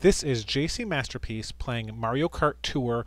This is JC Masterpiece playing Mario Kart Tour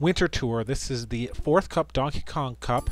Winter Tour. This is the fourth cup, Donkey Kong Cup.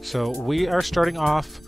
So we are starting off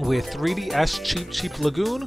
with 3DS Cheep Cheep Lagoon.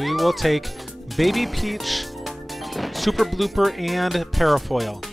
We will take Baby Peach, Super Blooper, and Parafoil.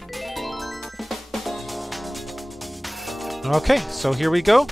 Okay, so here we go.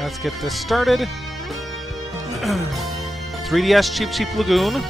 Let's get this started. 3DS Cheep Cheep Lagoon.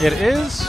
It is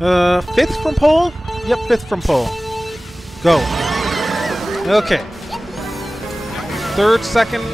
uh, fifth from pole. Yep, fifth from pole. Go. Okay. Third, second.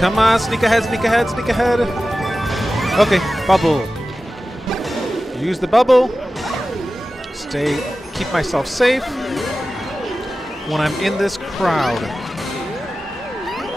Come on, sneak ahead, sneak ahead, sneak ahead. Okay, bubble. Use the bubble. Stay, keep myself safe when I'm in this crowd.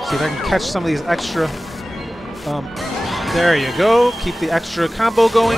See if I can catch some of these extra. Um, there you go. Keep the extra combo going.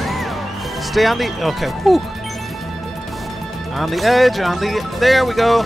Stay on the. Okay. Whew. On the edge. On the. There we go.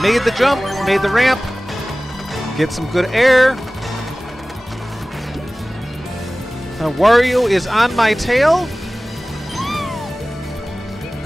Made the jump. Made the ramp. Get some good air. Uh, Wario is on my tail.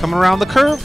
Coming around the curve.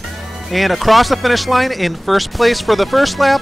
And across the finish line in first place for the first lap.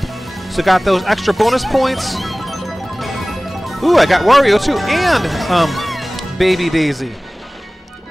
So got those extra bonus points. Ooh, I got Wario too, and um, Baby Daisy.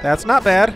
That's not bad.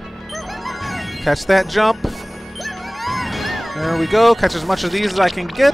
Catch that jump. There we go. Catch as much of these as I can get.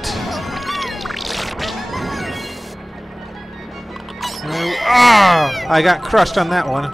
Ah! I got crushed on that one.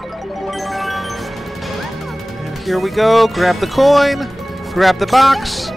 And here we go. Grab the coin. Grab the box.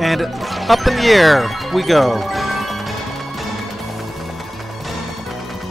And up in the air we go.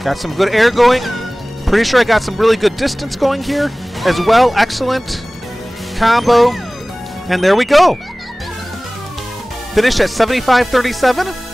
Got some good air going. Pretty sure I got some really good distance going here as well. Excellent combo. And there we go. Finished at 75.37.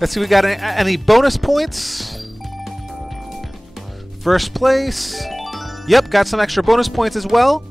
Let's see, we got any, any bonus points. First place. Yep, got some extra bonus points as well.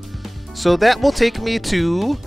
So that will take me to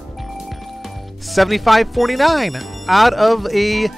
75.49 out of a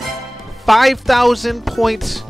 5,000 points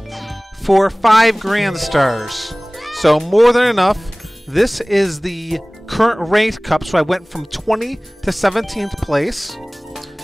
for five Grand Stars. So more than enough. This is the current race cup, so I went from 20 to 17th place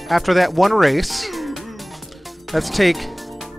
after that one race. Let's take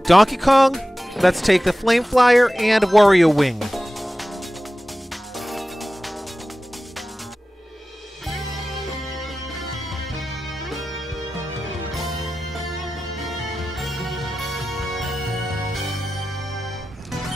Donkey Kong, let's take the Flame Flyer, and Wario Wing.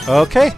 Okay.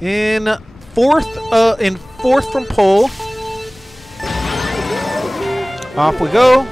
In fourth, uh, in fourth from pole. Off we go.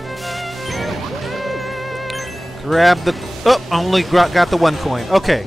Grab the. Oh, only got the one coin. Okay.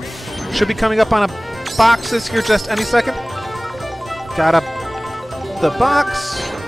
Should be coming up on a boxes here just any second. Got up the box.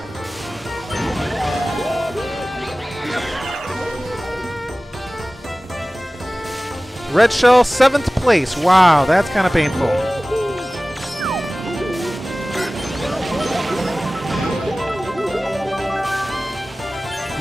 Red Shell, seventh place. Wow, that's kind of painful.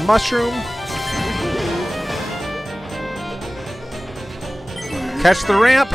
Mushroom. Catch the ramp.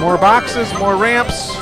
More boxes, more ramps.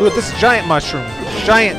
Ooh, this is giant mushroom. Giant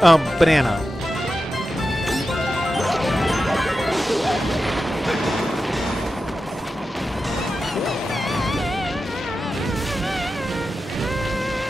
um, banana.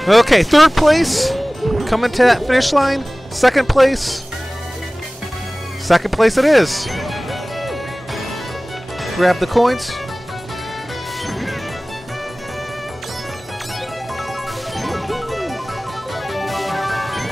Okay, third place. Coming to that finish line. Second place. Second place it is. Grab the coins.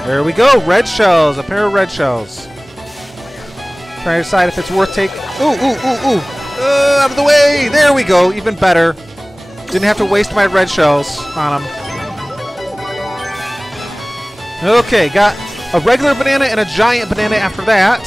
There we go. Red shells. A pair of red shells. Trying to decide if it's worth taking. Ooh, ooh, ooh, ooh. Uh, out of the way. There we go. Even better. Didn't have to waste my red shells on them. Okay, got a regular banana and a giant banana after that.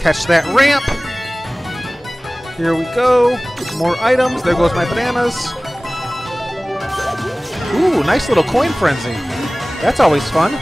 Catch that ramp. Here we go. More items. There goes my bananas. Ooh, nice little coin frenzy. That's always fun.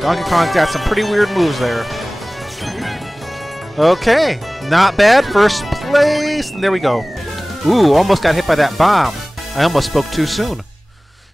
Donkey Kong's got some pretty weird moves there. Okay, not bad. First place. And there we go. Ooh, almost got hit by that bomb. I almost spoke too soon.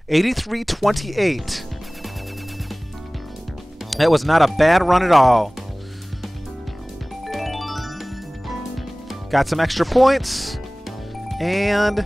83-28. That was not a bad run at all. Got some extra points. And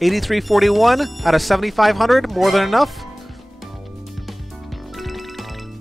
83.41 out of 7,500, more than enough.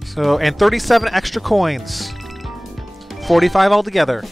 So, and 37 extra coins. 45 altogether.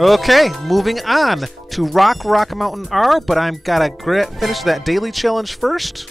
Okay, moving on to Rock Rock Mountain R, but I'm gotta finish that daily challenge first.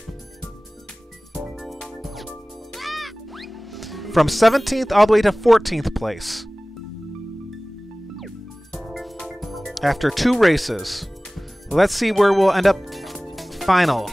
From 17th all the way to 14th place. After two races. Let's see where we'll end up final.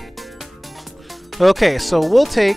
Okay, so we'll take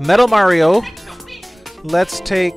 Metal Mario. Let's take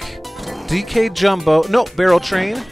DK Jumbo. No, Barrel Train.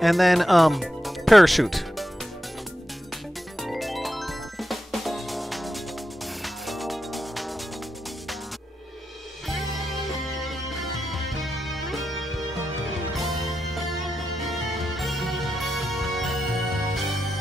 And then um, Parachute.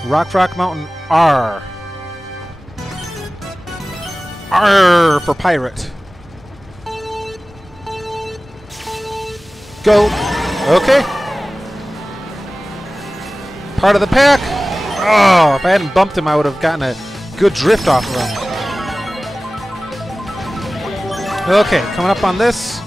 Rock Rock Mountain R. R for pirate. Go. Okay. Part of the pack. Oh, if I hadn't bumped him, I would have gotten a good drift off of him. Okay, coming up on this.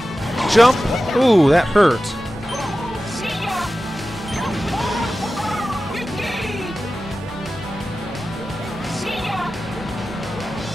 Jump. Ooh, that hurt.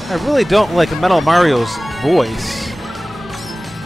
I really don't like Metal Mario's voice.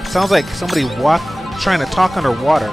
sounds like somebody walk, trying to talk underwater.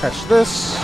Catch this.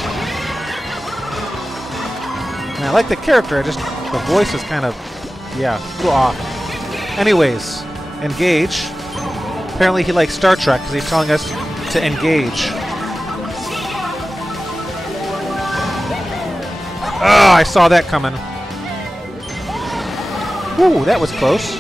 And I like the character, I just, the voice is kind of, yeah, a little off. Anyways, engage. Apparently he likes Star Trek because he's telling us to engage. Oh, I saw that coming. Ooh, that was close.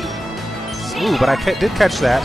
Ooh, but I ca did catch that.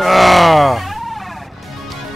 Ah,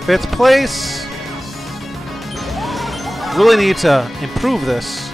fifth place. Really need to improve this.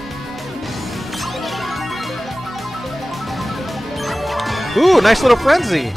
Ooh, nice little frenzy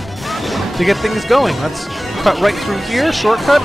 to get things going. Let's cut right through here. Shortcut.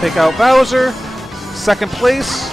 Take out Bowser. Second place.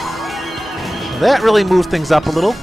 That really moves things up a little.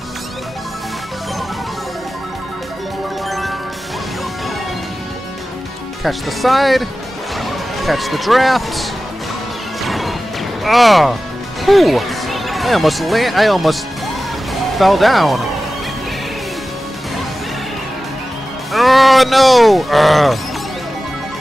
Catch the side. Catch the draft. Ah! Oh, whew! I almost land. I almost fell down. Oh no! Uh,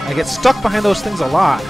I get stuck behind those things a lot.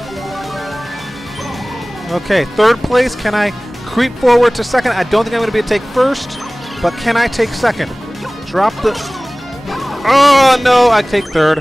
Okay, third place. Can I creep forward to second? I don't think I'm going to be able to take first, but can I take second? Drop the... Oh, no, I take third.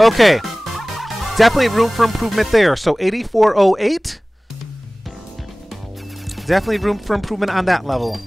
Okay. Definitely room for improvement there. So 8408. Definitely room for improvement on that level.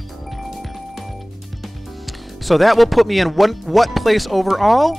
So that will put me in one what place overall?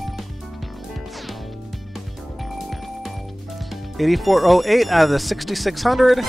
8408 out of the 6600.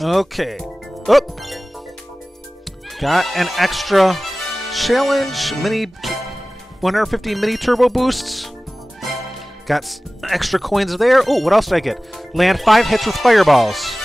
Okay. Up. Got an extra challenge. Mini 150 mini turbo boosts. Got extra coins there. Oh, what else did I get? Land five hits with fireballs.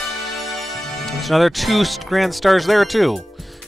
There's another two grand stars there too.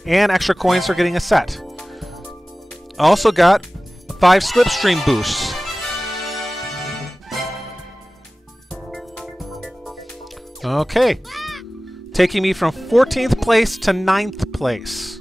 And extra coins for getting a set. Also got five slipstream boosts. Okay taking me from 14th place to 9th place.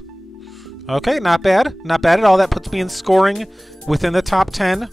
Okay, not bad. Not bad at all. That puts me in scoring within the top 10.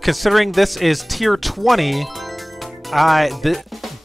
Considering this is tier 20, uh, the,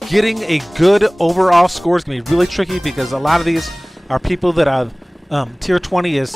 getting a good overall score is going to be really tricky because a lot of these are people that have um, tier 20 is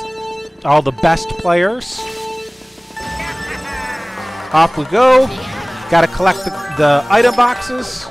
all the best players. Off we go. Got to collect the, the item boxes.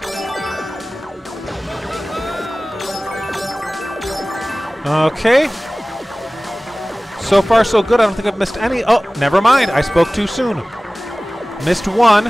Okay. So far, so good. I don't think I've missed any. Oh, never mind. I spoke too soon. Missed one.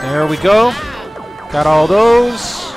There we go. Got all those.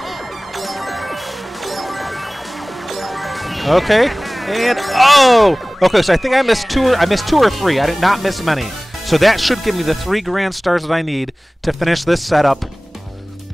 Okay. And oh, okay. So I think I missed two. Or, I missed two or three. I did not miss many. So that should give me the three grand stars that I need to finish this setup.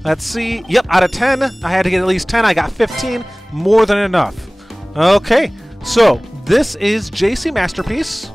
Let's see. Yep, out of 10, I had to get at least 10. I got 15. More than enough. Okay, so this is JC Masterpiece.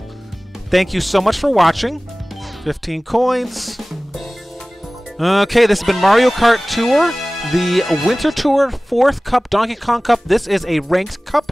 Thank you so much for watching. 15 coins. Okay, this has been Mario Kart Tour, the Winter Tour 4th Cup Donkey Kong Cup. This is a ranked cup.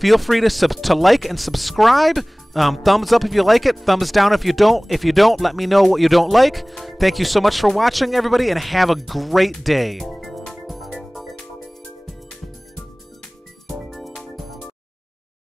Feel free to, to like and subscribe. Um, thumbs up if you like it. Thumbs down if you don't. If you don't, let me know what you don't like. Thank you so much for watching, everybody, and have a great day.